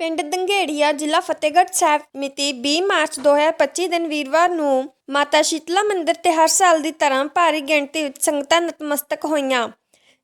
ਪਿੰਡ ਦੰਗੇੜੀਆ ਜ਼ਿਲ੍ਹਾ ਫਤਿਹਗੜ੍ਹ ਸਾਹਿਬ ਮਿਤੀ 20 ਮਾਰਚ 2025 ਦਿਨ ਵੀਰਵਾਰ ਨੂੰ ਮਾਤਾ ਸ਼ੀਤਲਾ ਮੰਦਿਰ ਤੇ ਹਰ ਸਾਲ ਦੀ ਤਰ੍ਹਾਂ ਭਾਰੀ ਗਿਣਤੀ ਵਿੱਚ ਸੰਗਤਾਂ ਨਤਮਸਤਕ ਹੋਈਆਂ,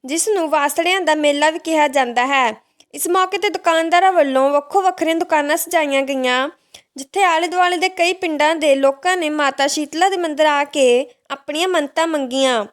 ਜਿਸ ਨੂੰ ਵਾਸੜਿਆਂ ਦਾ ਮੇਲਾ ਵੀ ਕਿਹਾ ਜਾਂਦਾ ਹੈ। ਇਸ ਮੌਕੇ ਤੇ ਦੁਕਾਨਦਾਰਾਂ ਵੱਲੋਂ ਵੱਖੋ ਵੱਖਰੀਆਂ ਦੁਕਾਨਾਂ ਸਜਾਈਆਂ ਗਈਆਂ, ਜਿੱਥੇ ਆਲੇ ਦੁਆਲੇ ਦੇ ਕਈ ਪਿੰਡਾਂ ਦੇ ਲੋਕਾਂ ਨੇ ਮਾਤਾ ਸ਼ੀਤਲਾ ਦੇ ਮੰਦਿਰ ਆ ਕੇ ਆਪਣੀਆਂ ਮੰਨਤਾਂ ਮੰਗੀਆਂ।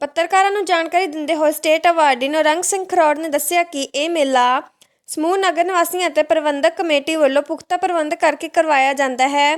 ਪੱਤਰਕਾਰਾਂ ਨੂੰ ਜਾਣਕਾਰੀ ਦਿੰਦੇ ਹੋਏ ਸਟੇਟ ਅਵਾਰਡੀ ਨੌਰੰਗ ਸਿੰਘ ਖਰੋੜ ਨੇ ਦੱਸਿਆ ਕਿ ਇਹ ਮੇਲਾ ਸਮੂਹ ਨਗਰ ਨਿਵਾਸੀਆਂ ਅਤੇ ਪ੍ਰਬੰਧਕ ਕਮੇਟੀ ਵੱਲੋਂ ਪੁਖਤਾ ਪ੍ਰਬੰਧ ਕਰਕੇ ਕਰਵਾਇਆ ਜਾਂਦਾ ਹੈ।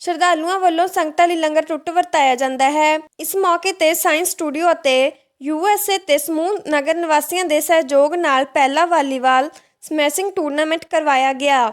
ਸ਼ਰਧਾਲੂਆਂ ਵੱਲੋਂ ਸੰਗਤਾਂ ਲਈ ਲੰਗਰ ਟੁੱਟ ਵਰਤਾਇਆ ਜਾਂਦਾ ਹੈ। ਇਸ ਮੌਕੇ ਤੇ ਸਾਇੰਸ ਸਟੂਡੀਓ ਅਤੇ ਯੂਐਸਏ ਤੇ ਸਮੂਹ ਨਗਰ ਨਿਵਾਸੀਆਂ ਦੇ ਸਹਿਯੋਗ ਨਾਲ ਪਹਿਲਾ ਵਾਲੀਬਾਲ ਸਮੈਸ਼ਿੰਗ ਟੂਰਨਾਮੈਂਟ ਕਰਵਾਇਆ ਗਿਆ,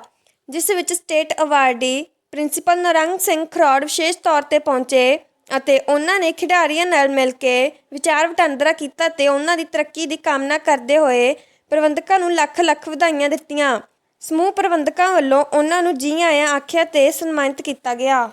ਜਿਸ ਵਿੱਚ state awardee principal Narang Singh Kharor ਵਿਸ਼ੇਸ਼ ਤੌਰ ਤੇ ਪਹੁੰਚੇ ਅਤੇ ਉਹਨਾਂ ਨੇ ਖਿਡਾਰੀਆਂ ਨਾਲ ਮਿਲ ਕੇ ਵਿਚਾਰ ਵਟਾਂਦਰਾ ਕੀਤਾ ਤੇ ਉਹਨਾਂ ਦੀ ਤਰੱਕੀ ਦੀ ਕਾਮਨਾ ਕਰਦੇ ਹੋਏ ਪ੍ਰਬੰਧਕਾਂ ਨੂੰ ਲੱਖ ਲੱਖ ਵਧਾਈਆਂ ਦਿੱਤੀਆਂ। ਸਮੂਹ ਪ੍ਰਬੰਧਕਾਂ ਵੱਲੋਂ ਉਹਨਾਂ ਨੂੰ ਜੀ ਆਇਆਂ ਆਖਿਆ ਤੇ ਸਨਮਾਨਿਤ ਕੀਤਾ ਗਿਆ।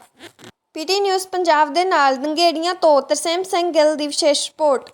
ਪੀਟੀ ਨਿਊਜ਼ ਪੰਜਾਬ ਦੇ ਨਾਲ ਦੰਗੇੜੀਆਂ ਤੋਂ ਤਰਸੇਮ ਸਿੰਘ ਗਿੱਲ ਦੀ ਵਿਸ਼ੇਸ਼ ਰਿਪੋਰਟ।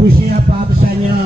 ਖੁਸ਼ੀਆਂ ਪਾਤਸ਼ਾਹੀਆਂ।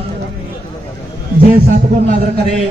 ਜੇ ਸਤਿਗੁਰ ਨਜ਼ਰ ਕਰੇ,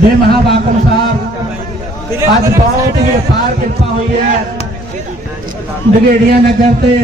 ਜੇ ਮਹਾਵਾਕਮ ਸਾਹਿਬ ਅੱਜ ਬਹੁਤ ਹੀ ਅਪਾਰ ਕਿਰਪਾ ਹੋਈ ਹੈ ਦਗੇੜੀਆਂ ਨਗਰ ਤੇ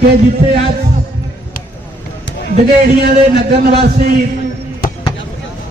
ਕਿ ਜਿੱਥੇ ਅੱਜ ਦਗੇੜੀਆਂ ਦੇ ਨਗਰ ਨਿਵਾਸੀ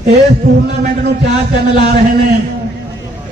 ਇਸ ਟੂਰਨਾਮੈਂਟ ਨੂੰ ਚਾਰ ਚੰਨ ਲਾ ਰਹੇ ਨੇ।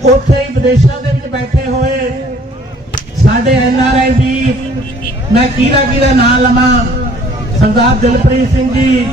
ਉੱਥੇ ਹੀ ਵਿਦੇਸ਼ਾਂ ਦੇ ਵਿੱਚ ਬੈਠੇ ਹੋਏ ਸਾਡੇ ਐਨ ਆਰ ਆਈ ਵੀ ਮੈਂ ਕਿਹਦਾ ਕਿਹਦਾ ਨਾਮ ਲਵਾਂ? ਸਰਦਾਰ ਦਿਲਪ੍ਰੀਤ ਸਿੰਘ ਜੀ,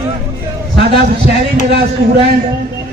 ਸਾਡਾ ਸ਼ਹਿਰੀ ਮੇਰਾ ਸਟੂਡੈਂਟ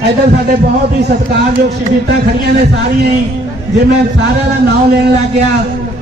ਇੱਧਰ ਸਾਡੇ ਬਹੁਤ ਹੀ ਸਤਿਕਾਰਯੋਗ ਸ਼ਖਸੀਅਤਾਂ ਖੜੀਆਂ ਨੇ ਸਾਰੀਆਂ ਹੀ। ਜੇ ਮੈਂ ਸਾਰਿਆਂ ਦਾ ਨਾਮ ਲੈਣ ਲੱਗ ਗਿਆ,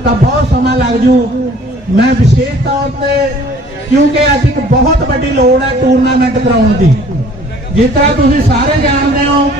ਤਾਂ ਬਹੁਤ ਸਮਾਂ ਲੱਗ ਜੂ। ਮੈਂ ਵਿਸ਼ੇਸ਼ ਤੌਰ ਤੇ, ਕਿਉਂਕਿ ਅੱਜ ਇੱਕ ਬਹੁਤ ਵੱਡੀ ਲੋੜ ਹੈ ਟੂਰਨਾਮੈਂਟ ਕਰਾਉਣ ਦੀ। ਜਿਸ ਤਰ੍ਹਾਂ ਤੁਸੀਂ ਸਾਰੇ ਜਾਣਦੇ ਹੋ,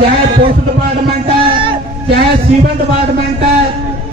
ਚਾਹੇ ਪੁਲਿਸ ਡਿਪਾਰਟਮੈਂਟ ਹੈ, ਚਾਹੇ ਸਿਵਲ ਡਿਪਾਰਟਮੈਂਟ ਹੈ,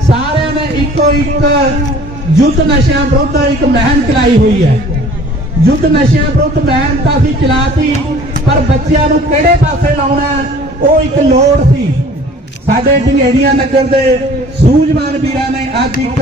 ਸਾਰਿਆਂ ਨੇ ਇੱਕੋ ਇੱਕ ਯੁੱਧ ਨਸ਼ਿਆਂ ਵਿਰੁੱਧ ਇੱਕ ਮਹਿਮ ਚਲਾਈ ਹੋਈ ਹੈ। ਯੁੱਧ ਨਸ਼ਿਆਂ ਵਿਰੁੱਧ ਮੁਹਿੰਮ ਤਾਂ ਅਸੀਂ ਚਲਾਤੀ, ਪਰ ਬੱਚਿਆਂ ਨੂੰ ਕਿਹੜੇ ਪਾਸੇ ਲਾਉਣਾ ਉਹ ਇੱਕ ਲੋੜ ਸੀ। ਸਾਡੇ ਢੰਗੇੜੀਆਂ ਨਗਰ ਦੇ ਸੂਝਵਾਨ ਵੀਰਾਂ ਨੇ ਅੱਜ ਇੱਕ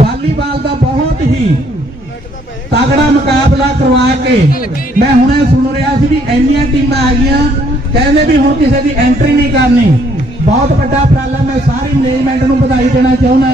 ਵਾਲੀਬਾਲ ਦਾ ਬਹੁਤ ਹੀ ਤਗੜਾ ਮੁਕਾਬਲਾ ਕਰਵਾ ਕੇ ਮੈਂ ਹੁਣੇ ਸੁਣ ਰਿਹਾ ਸੀ ਵੀ ਇੰਨੀਆਂ ਟੀਮਾਂ ਆ ਗਈਆਂ, ਕਹਿੰਦੇ ਵੀ ਹੁਣ ਕਿਸੇ ਦੀ ਐਂਟਰੀ ਨਹੀਂ ਕਰਨੀ। ਬਹੁਤ ਵੱਡਾ ਉਪਰਾਲਾ, ਮੈਂ ਸਾਰੀ ਮੈਨੇਜਮੈਂਟ ਨੂੰ ਵਧਾਈ ਦੇਣਾ ਚਾਹੁੰਦਾ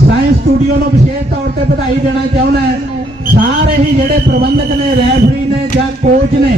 ਸਾਇੰਸ ਸਟੂਡੀਓ ਨੂੰ ਵਿਸ਼ੇਸ਼ ਤੌਰ ਤੇ ਵਧਾਈ ਦੇਣਾ ਚਾਹੁੰਦਾ ਪ੍ਰਬੰਧਕ ਨੇ ਰੈਫਰੀ ਨੇ ਜਾਂ ਕੋਚ ਨੇ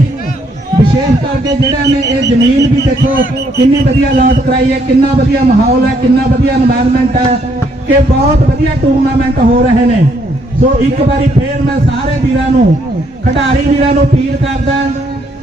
ਵਿਸ਼ੇਸ਼ ਕਰਕੇ ਜਿਹੜਾ ਨੇ ਇਹ ਜ਼ਮੀਨ ਵੀ ਦੇਖੋ ਕਿੰਨੀ ਵਧੀਆ ਲਾਟ ਕਰਾਈ ਹੈ, ਕਿੰਨਾ ਵਧੀਆ ਮਾਹੌਲ ਹੈ, ਕਿੰਨਾ ਵਧੀਆ এনवायरमेंट ਹੈ ਇਹ ਬਹੁਤ ਵਧੀਆ ਟੂਰਨਾਮੈਂਟ ਹੋ ਰਹੇ ਨੇ। ਸੋ ਇੱਕ ਵਾਰੀ ਫੇਰ ਮੈਂ ਸਾਰੇ ਵੀਰਾਂ ਨੂੰ, ਖਿਡਾਰੀ ਵੀਰਾਂ ਨੂੰ ਅਪੀਲ ਕਰਦਾ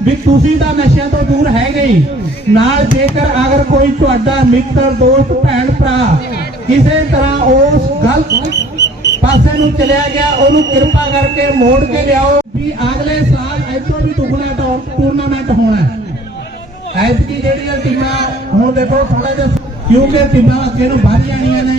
ਵੀ ਤੁਸੀਂ ਤਾਂ ਨਸ਼ਿਆਂ ਤੋਂ ਦੂਰ ਹੈ। ਗਈ ਨਾਲ ਜੇਕਰ ਅਗਰ ਕੋਈ ਤੁਹਾਡਾ ਮਿੱਤਰ, ਦੋਸਤ ਭੈਣ ਭਰਾ ਕਿਸੇ ਤਰ੍ਹਾਂ ਉਸ ਗਲਤ ਪਾਸੇ ਨੂੰ ਚਲਿਆ ਗਿਆ, ਉਹਨੂੰ ਕਿਰਪਾ ਕਰਕੇ ਮੋੜ ਕੇ ਲਿਆਓ ਵੀ ਅਗਲੇ ਸਾਲ ਇੱਥੋਂ ਵੀ ਦੁੱਗਣਾ ਟੂਰਨਾਮੈਂਟ ਹੋਣਾ ਹੈ। ਐਤਕੀ ਜਿਹੜੀਆਂ ਟੀਮਾਂ, ਹੁਣ ਦੇਖੋ ਥੋੜਾ ਜਿਹਾ ਕਿਉਂਕਿ ਟੀਮਾਂ ਅੱਗੇ ਨੂੰ ਵੱਧ ਜਾਣੀਆਂ ਨੇ,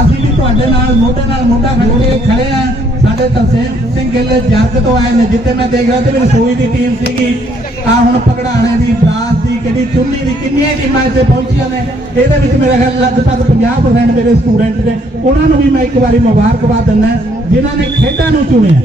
ਅਸੀਂ ਵੀ ਤੁਹਾਡੇ ਨਾਲ, ਮੋਢੇ ਨਾਲ ਮੋਢਾ ਖੜ ਕੇ ਖੜੇ ਆ ਸਾਡੇ ਤਰਸੇਮ ਸਿੰਘ ਗਿੱਲ ਜਰਗ ਤੋਂ ਆਏ ਨੇ, ਜਿੱਥੇ ਮੈਂ ਦੇਖ ਰਿਹਾ ਤੇ ਵੀ ਰਸੋਈ ਦੀ ਟੀਮ ਸੀਗੀ। ਆ ਹੁਣ ਪਕੜਾਣੇ ਦੀ ਬਰਾਸ ਚੁੰਨੀ ਦੀ ਕਿੰਨੀਆਂ ਟੀਮਾਂ ਇੱਥੇ ਪਹੁੰਚੀਆਂ ਨੇ ਇਹਦੇ ਵਿੱਚ ਮੇਰੇ ਖਿਆਲ ਲਗਭਗ 50% ਮੇਰੇ ਸਟੂਡੈਂਟ ਨੇ। ਉਹਨਾਂ ਨੂੰ ਵੀ ਮੈਂ ਇੱਕ ਵਾਰੀ ਮੁਬਾਰਕਬਾਦ ਦਿੰਦਾ ਜਿਨ੍ਹਾਂ ਨੇ ਖੇਡਾਂ ਨੂੰ ਚੁਣਿਆ।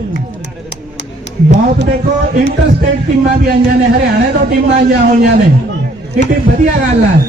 ਬਹੁਤ ਦੇਖੋ ਇੰਟਰਸਟੇਟ ਟੀਮਾਂ ਵੀ ਆਈਆਂ ਨੇ, ਹਰਿਆਣੇ ਤੋਂ ਟੀਮਾਂ ਆਈਆਂ ਹੋਈਆਂ ਨੇ। ਕਿੰਨੀ ਵਧੀਆ ਗੱਲ ਹੈ।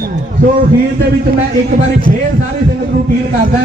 ਸੋ ਫੀਲ ਦੇ ਵਿੱਚ ਮੈਂ ਇੱਕ ਵਾਰੀ ਫੇਰ ਸਾਰੇ ਸੰਗਤ ਨੂੰ ਅਪੀਲ ਕਰਦਾ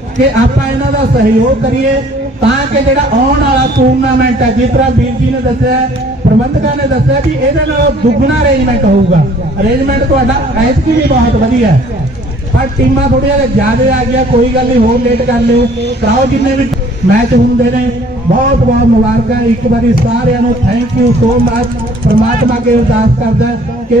ਕਿ ਆਪਾਂ ਇਹਨਾਂ ਦਾ ਸਹਿਯੋਗ ਕਰੀਏ। ਤਾਂ ਕਿ ਜਿਹੜਾ ਆਉਣ ਵਾਲਾ ਟੂਰਨਾਮੈਂਟ ਹੈ, ਜਿਸ ਤਰ੍ਹਾਂ ਵੀਰ ਜੀ ਨੇ ਦੱਸਿਆ ਪ੍ਰਬੰਧਕਾਂ ਨੇ ਦੱਸਿਆ ਵੀ ਇਹਦੇ ਨਾਲ ਦੁੱਗਣਾ ਅਰੇਂਜਮੈਂਟ ਹੋਊਗਾ। ਅਰੇਂਜਮੈਂਟ ਤੁਹਾਡਾ ਐਤਕੀ ਵੀ ਬਹੁਤ ਵਧੀਆ ਹੈ। ਪਰ ਟੀਮਾਂ ਥੋੜ੍ਹੀਆਂ ਜ਼ਿਆਦਾ ਆ ਗਿਆ ਕੋਈ ਗੱਲ ਨਹੀਂ, ਹੋਰ ਲੇਟ ਕਰ ਲਿਓ। ਕਰਾਓ ਜਿੰਨੇ ਵੀ ਮੈਚ ਹੁੰਦੇ ਨੇ। ਬਹੁਤ ਬਹੁਤ ਮੁਬਾਰਕਾਂ। ਇੱਕ ਵਾਰੀ ਸਾਰਿਆਂ ਨੂੰ ਥੈਂਕ ਯੂ ਸੋ ਮਚ ਪਰਮਾਤਮਾ ਕੇ ਅਰਦਾਸ ਕਰਦਾ ਕਿ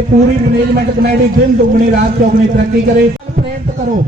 ਪੂਰੀ ਮੈਨੇਜਮੈਂਟ ਕਮੇਟੀ ਦਿਨ ਦੁੱਗਣੀ, ਰਾਤ ਚੌਗਣੀ ਤਰੱਕੀ ਕਰੇ। ਪ੍ਰੇਰਿਤ ਕਰੋ।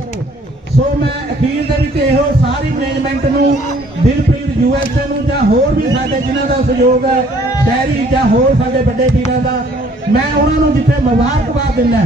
ਸੋ ਮੈਂ ਅਖੀਰ ਦੇ ਵਿੱਚ ਇਹੋ ਸਾਰੀ ਮੈਨੇਜਮੈਂਟ ਨੂੰ ਦਿਲਪ੍ਰੀਤ ਯੂਐਸਏ ਨੂੰ ਜਾਂ ਹੋਰ ਵੀ ਸਾਡੇ ਜਿਨ੍ਹਾਂ ਦਾ ਸਹਿਯੋਗ ਹੈ, ਸ਼ਹਿਰੀ ਜਾਂ ਹੋਰ ਸਾਡੇ ਵੱਡੇ ਵੀਰਾਂ ਦਾ, ਮੈਂ ਉਹਨਾਂ ਨੂੰ ਜਿੱਥੇ ਮੁਬਾਰਕਬਾਦ ਦਿੰਦਾ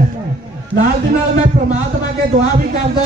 ਨਾਲ ਦੀ ਨਾਲ ਮੈਂ ਪ੍ਰਮਾਤਮਾ ਅੱਗੇ ਦੁਆ ਵੀ ਕਰਦਾ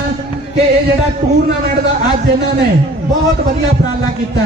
ਕਿ ਇਹ ਜਿਹੜਾ ਟੂਰਨਾਮੈਂਟ ਦਾ ਅੱਜ ਇਹਨਾਂ ਨੇ ਬਹੁਤ ਵਧੀਆ ਉਪਰਾਲਾ ਕੀਤਾ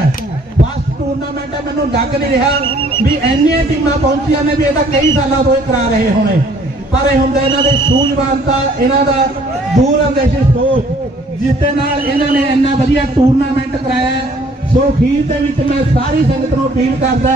ਫਸਟ ਟੂਰਨਾਮੈਂਟ ਹੈ, ਮੈਨੂੰ ਲੱਗ ਨਹੀਂ ਰਿਹਾ ਵੀ ਇੰਨੀਆਂ ਟੀਮਾਂ ਪਹੁੰਚੀਆਂ ਨੇ ਵੀ ਇਹਦਾ ਕਈ ਸਾਲਾਂ ਤੋਂ ਇਹ ਕਰਾ ਰਹੇ ਹੋਣੇ। ਪਰ ਇਹ ਹੁੰਦਾ ਇਹਨਾਂ ਦੇ ਸੂਝਵਾਨਤਾ ਇਹਨਾਂ ਦਾ ਦੂਰ ਅੰਦੇਸ਼ੀ ਸੋਚ ਜਿਸ ਦੇ ਨਾਲ ਇਹਨਾਂ ਨੇ ਇੰਨਾ ਵਧੀਆ ਟੂਰਨਾਮੈਂਟ ਕਰਾਇਆ। ਸੋ ਅਖੀਰ ਦੇ ਵਿੱਚ ਮੈਂ ਸਾਰੀ ਸੰਗਤ ਨੂੰ ਅਪੀਲ ਕਰਦਾ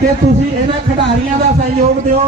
ਕਿ ਤੁਸੀਂ ਇਹਨਾਂ ਖਿਡਾਰੀਆਂ ਦਾ ਸਹਿਯੋਗ ਦਿਓ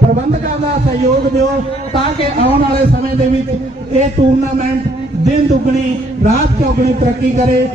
ਪ੍ਰਬੰਧਕਾਂ ਦਾ ਸਹਿਯੋਗ ਦਿਓ ਤਾਂ ਕਿ ਆਉਣ ਵਾਲੇ ਸਮੇਂ ਦੇ ਵਿੱਚ ਇਹ ਟੂਰਨਾਮੈਂਟ ਦਿਨ ਦੁੱਗਣੀ ਰਾਤ ਚੌਗਣੀ ਤਰੱਕੀ ਕਰੇ।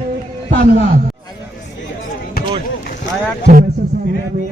ਧੰਨਵਾਦ। ਪ੍ਰੋਫੈਸਰ ਸਾਹਿਬ ਨੂੰ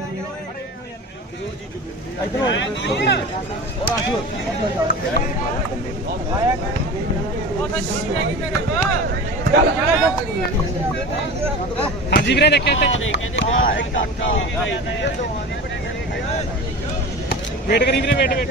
ਹਾਂਜੀ ਵੀਰੇ ਦੇਖਿਆ ਤੇ ਵੇਟ ਕਰੀ ਵੀਰੇ ਵੇਟ ਵੇਟ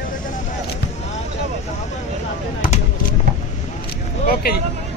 ਓਕੇ ਜੀ।